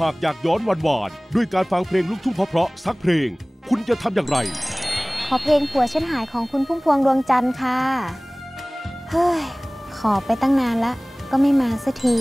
หากอยากย้อนวันวานๆด้วยการฟังเพลงลูกทุ่งเพราะๆสักเพลง คุณจะทำอย่างไร ขอเพลงผัวฉันหายของคุณพุ่มพวงดวงจันทร์ค่ะ เฮ้ย ขอไปตั้งนานละก็ไม่มาสักที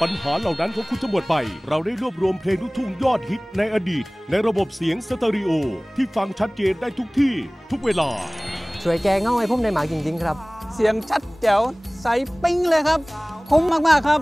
ปัญหาเหล่านั้นของคุณจะหมดไป เราได้รวบรวมเพลงลูกทุ่งยอดฮิตในอดีต ในระบบเสียงสเตอริโอ ที่ฟังชัดเจนได้ทุกที่ ทุกเวลา ช่วยแก้เงาให้ผมได้หมากจริงๆครับ เสียงชัดแจ๋วใสปิ้งเลยครับคุ้มมากๆครับ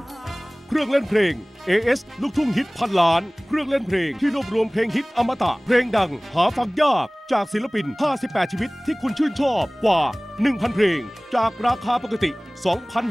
เครื่องเล่นเพลง AS ลูกทุ่งฮิตพันล้าน เครื่องเล่นเพลงที่รวบรวมเพลงฮิตอมตะ เพลงดังหาฟังยากจากศิลปิน 58 ชีวิตที่คุณชื่นชอบกว่า 1,000 เพลง จากราคาปกติ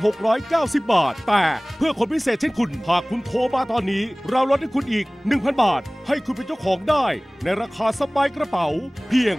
2,690 บาท แต่เพื่อคนพิเศษเช่นคุณ หากคุณโทรมาตอนนี้ เราลดให้คุณอีก 1,000 บาท ให้คุณเป็นเจ้าของได้ ในราคาสบายกระเป๋า เพียง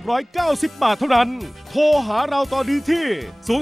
1,690 บาทเท่านั้น โทรหาเราตอนนี้ที่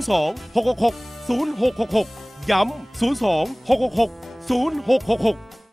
02 666 0666 ย้ำ 02 666 0666